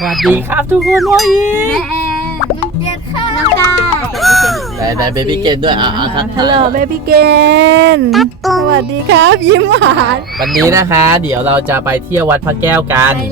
สวัสดีครับทุกคนโอ้ยแม่แอนน้องเจ็ดค่ะน้องกายแต่แต่เบบี้เกนด้วยอะอะทักทายฮัลโหลเบบี้เกนสวัสดีครับ ยิ้มหวานวันนี้นะคะ เดี๋ยวเราจะไปเที่ยววัดพระแก้วกันใช่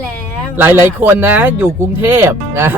แล้วหลายๆคนนะ อยู่กรุงเทพนะ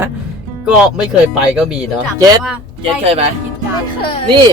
ก็ไม่เคยไปก็มีเนาะเจษเจ็ดเคยไหมไม่เคยนี่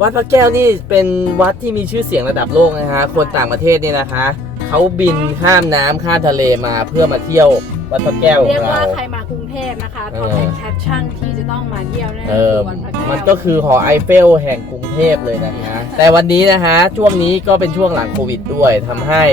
วัดพระแก้วนี่เป็นวัดที่มีชื่อเสียงระดับโลกนะฮะคนต่างประเทศนี่นะคะเขาบินข้ามน้ำข้ามทะเลมาเพื่อมาเที่ยว วัดพระแก้วขอเรียงกเราว่าใครมากรุงเทพนะคะเอท็ออปแอทแทชั่นที่จะต้องมาเที่ยวนั่นเอก็อคือวัดพระแก้ว มันก็คือหอไอเฟลแห่งกรุงเทพเลยนะคะแต่วันนี้นะคะช่วงนี้ก็เป็นช่วงหลังโควิดด้วยทำให้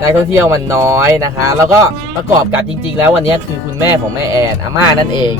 นักท่องเที่ยวมันน้อยนะคะ แล้วก็ประกอบกับจริง ๆ แล้ววันนี้คือคุณแม่ของแม่แอนอาม่านั่นเอง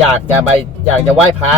อยากจะไปอยากจะไหว้พระ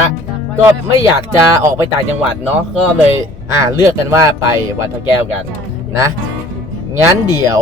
ก็ไม่อยากจะออกไปต่างจังหวัดเนาะก็เลยอ่าเลือกกันว่าไปวัดพระแก้วกันนะ งั้นเดี๋ยว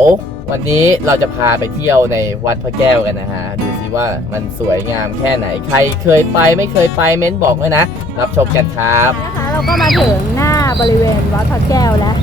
วันนี้เราจะพาไปเที่ยวในวัดพระแก้วกันนะฮะ ดูสิว่ามันสวยงามแค่ไหน ใครเคยไปไม่เคยไปเม้นบอกด้วยนะ รับชมกันครับ นะคะเราก็มาถึงหน้าบริเวณวัดพระแก้วแล้ว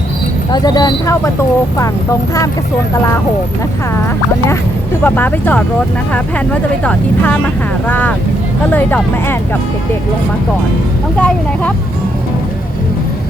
เราจะเดินเข้าประตูฝั่งตรงข้ามกระทรวงกลาโหมนะคะ ตอนเนี้ยคือป๊าป๊าไปจอดรถนะคะ แพลนว่าจะไปจอดที่ท่ามหาราช ก็เลยดรอปแม่แอนกับเด็กๆลงมาก่อน น้องกายอยู่ไหนครับ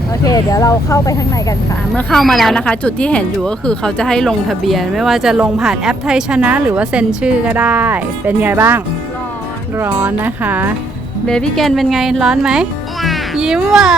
โอเค เดี๋ยวเราเข้าไปข้างในกันค่ะ เมื่อเข้ามาแล้วนะคะ จุดที่เห็นอยู่ก็คือเขาจะให้ลงทะเบียน ไม่ว่าจะลงผ่านแอปไทยชนะ หรือว่าเซ็นชื่อก็ได้ เป็นไงบ้าง ร้อนร้อนนะคะเบบี้เกนเป็นไงร้อนไหมยิ้มหวา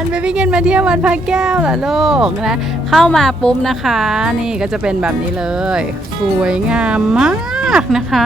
นเบบี้เกนมาเที่ยววัดพระแก้วเหรอลูกนะเข้ามาปุ๊บนะคะ นี่ก็จะเป็นแบบนี้เลย สวยงามมากนะคะ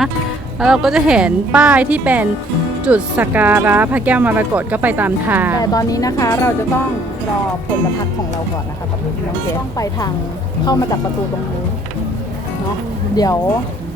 แล้วเราก็จะเห็นป้ายที่เป็น จุดสักการะพระแก้วมรกตก็ไปตามทาง แต่ตอนนี้นะคะเราจะต้องรอพลพักของเราก่อนนะคะกับน้องเกดต้องไปทางเข้ามาจากประตูตรงนู้นเนาะเดี๋ยว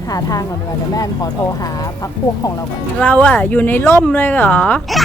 หาทางก่อนดีกว่าเดี๋ยวแม่ขอโทรหาพักพวกของเราก่อน เราอะอยู่ในร่มเลยเหรอ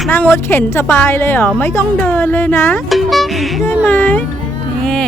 นั่งรถเข็นสบายเลยเหรอ ไม่ต้องเดินเลยนะได้ไหมนี่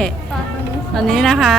ตอนนี้นะคะ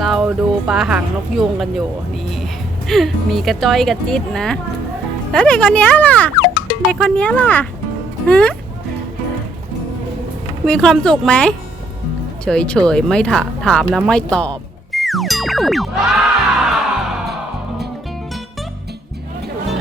เราดูปลาหางนกยูงกันอยู่นี่ มีกระจ้อยกระจิตนะ แล้วเด็กคนเนี้ยล่ะ เด็กคนนี้ล่ะฮะมีความสุขไหม เฉยๆไม่ถามถามแล้วไม่ตอบ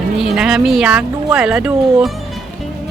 นนี้นะคะมียักษ์ด้วยแล้วดู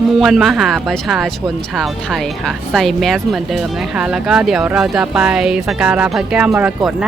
มวลมหาประชาชนชาวไทยค่ะ ใส่แมสเหมือนเดิมนะคะ แล้วก็เดี๋ยวเราจะไปสการะพระแก้วมรกตณ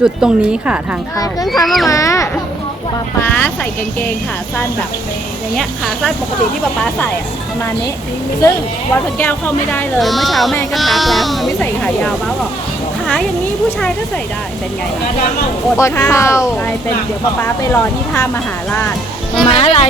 จุดตรงนี้ค่ะทางเข้าขึ้นค่ะมามาป๊าป๊าใส่กางเกงขาสั้นแบบ อย่างเงี้ยขาสั้นปกติที่ป๊าป๊าใส่อะประมาณนี้ ซึ่งวัดพระแก้วเข้าไม่ได้เลย เมื่อเช้าแม่ก็ทักแล้วมันไม่ใส่ขายาวป้าบอกขาอย่างนี้ผู้ชายก็ใส่ได้เป็นไงอดข้าวกลายเป็นเดี๋ยวป๊าป๊าไปรอที่ท่ามหาราชม้าอะไร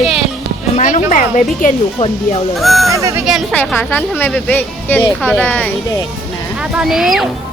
ม้าต้องแบกเบบี้เกนอยู่คนเดียวเลยไม่เบบี้เกนใส่ขาสั้นทำไมเบบี้เกนเข้าได้ด็กๆเด็กนะ อะตอนนี้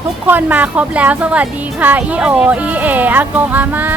ทุกคนมาครบแล้วสวัสดีค่ะ อีโอ อีเออากงอาม่า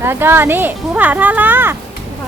แล้วก็นี่ภูผาท่าล่า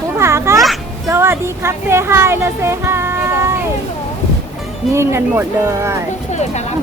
ภูผาค่ะสวัสดีครับเซฮายนะเซฮายนิ่งกันหมดเลย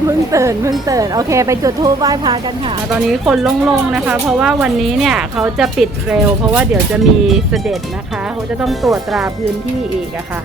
เพิ่งตื่นเพิ่งตื่นโอเค ไปจุดธูปไหว้พระกันค่ะ ตอนนี้คนโล่งๆนะคะ เพราะว่าวันนี้เนี่ยเขาจะปิดเร็ว เพราะว่าเดี๋ยวจะมีเสด็จนะคะเขาจะต้องตรวจตราพื้นที่อีกอะค่ะ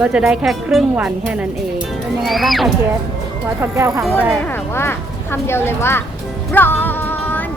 ก็จะได้แค่ครึ่งวันแค่นั้นเอง เป็นยังไงบ้างคะเกสวัดพระแก้วครั้งพูดแรเลยกค่ะว่าคำเดียวเลยว่า ร้อน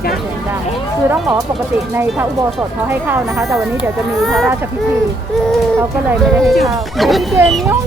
เสียงดังคือต้องบอกว่าปกติในพระอุโบสถเขาให้เข้านะคะ แต่วันนี้เดี๋ยวจะมีพระราชพิธีเขาก็เลยไม่ได้ให้เข้าพี่เจนย่อง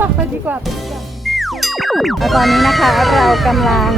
ปักไปดีกว่าไปดีกว่าแล้วตอนนี้นะคะเรากำลัง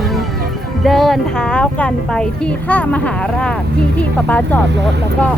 เดินเท้ากันไปที่ท่ามหาราชที่ที่ป้าป้าจอดรถแล้วก็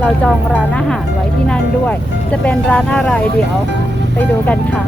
เราจองร้านอาหารไว้ที่นั่นด้วย จะเป็นร้านอะไรเดี๋ยวไปดูกันค่ะ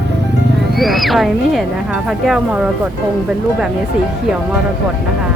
เผื่อใครไม่เห็นนะคะ พระแก้วมรกตองค์เป็นรูปแบบนี้สีเขียวมรกตนะคะ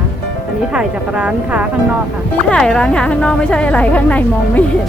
อันนี้ถ่ายจากร้านค้าข้างนอกค่ะ ที่ถ่ายร้านค้าข้างนอกไม่ใช่อะไรข้างในมองไม่เห็น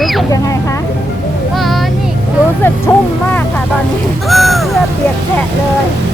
รู้สึกยังไงคะร้อนอีกรู้สึกชุ่มมากค่ะตอนนี้เสื้อเปียกแฉะเลยนะเ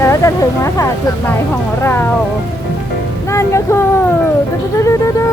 ดี๋ยวเราจะถึงแล้วค่ะจุดหมายของเรา นั่นก็คือตึ๊ดตึ๊ดตึ๊ดดึ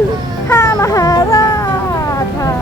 ดท่ามหาราชค่ะ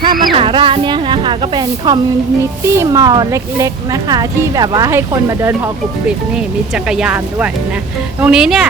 ถ้ามหาราชเนี่ยนะคะก็เป็นคอมมูนิตี้มอลล์เล็ก ๆนะคะ ที่แบบว่าให้คนมาเดินพอกรุบกริบนี่มีจักรยานด้วยนะตรงนี้เนี่ย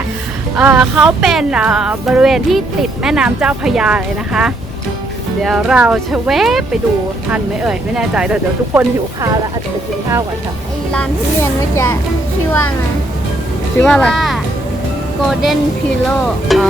เขาเป็นบริเวณที่ติดแม่น้ำเจ้าพยาเลยนะคะ เดี๋ยวเราจะแวะไปดูทันไหมเอ่ยไม่แน่ใจเดี๋ยวเดี๋ยวทุกคนหิวข้าวแล้วอาจจะไปกินข้าวก่อนค่ะไอ้ร้านทุเรียนเมื่อกี้ชื่อว่าไงชื่อว่าอะไร Golden Pillow อ๋อ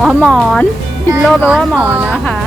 อ๋อหมอนพิลโลแปลว่าหมอนนะคะ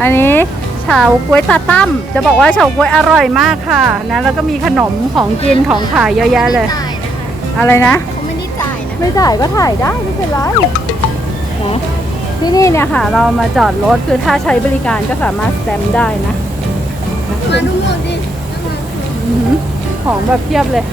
อันนี้เฉาก๊วยตาตั้มจะบอกว่าเฉาก๊วยอร่อยมากค่ะนะแล้วก็มีขนมของกินของขายเยอะแยะเลย จ่ายนะคะอะไรนะ เขาไม่ได้จ่ายนะ ไม่จ่ายก็ถ่ายได้ไม่เป็นไรเนาะ ที่นี่เนี่ยค่ะ เรามาจอดรถคือถ้าใช้บริการก็สามารถสแตมป์ได้นะมาดูหมดดิอื้อหือของแบบเพียบเลย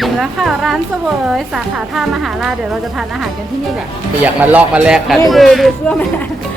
ถึงแล้วค่ะร้านเสวยสาขาท่ามหาราชเดี๋ยวเราจะทานอาหารกันที่นี่แหละอยากมาลอกมาแลกกันนี่ดูดูดูเสื้อแม่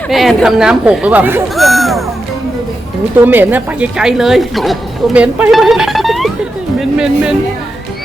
แม่แอนทำน้ำหกหรือเปล่าโอ้ยตัวเหม็นนะไปไกลๆเลย ตัวเหม็นไปไปไปเหม็นเหม็นเหม็นเ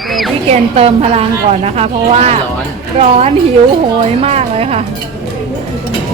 ดี๋ยวพี่เกณฑ์เติมพลังก่อนนะคะ เพราะว่าร้อน ร้อนหิวโหยมากเลยค่ะ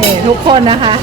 นี่ทุกคนนะคะ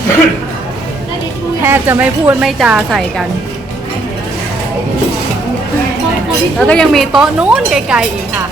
แทบจะไม่พูดไม่จาใส่กัน แล้วก็ยังมีโต๊ะนู้นไกลๆอีกค่ะ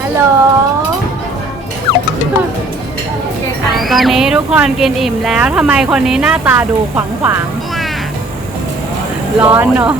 ฮัลโหล ตอนนี้ทุกคนกินอิ่มแล้วทำไมคนนี้หน้าตาดูขวางขวางๆร้อนเนอะ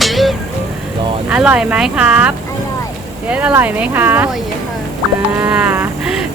ร้อน อร่อยไหมครับ อร่อย เดสอร่อยไหมคะ อร่อยอยู่ค่ะ อ่า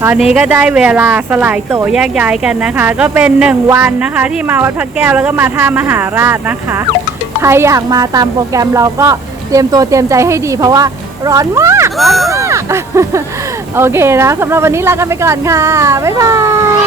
ตอนนี้ก็ได้เวลาสลายโตแยกย้ายกันนะคะ ก็เป็นหนึ่งวันนะคะ ที่มาวัดพระแก้วแล้วก็มาท่ามหาราชนะคะ ใครอยากมาตามโปรแกรมเราก็เตรียมตัวเตรียมใจให้ดี เพราะว่าร้อนมากร้อนมาก โอเคนะสำหรับวันนี้ลากันไปก่อนค่ะ บ๊ายบาย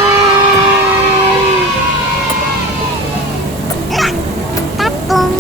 ตัดตรง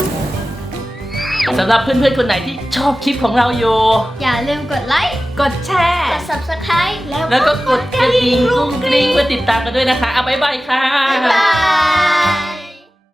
สำหรับเพื่อนๆคนไหนที่ชอบคลิปของเราอยู่ อย่าลืมกดไลค์ กดแชร์กด subscribe แล้วแล้วก็กดกระดิ่งกุ้งกริ้งเพื่อติดตามกันด้วยนะคะ เอาบ๊ายบายค่ะ บ๊ายบาย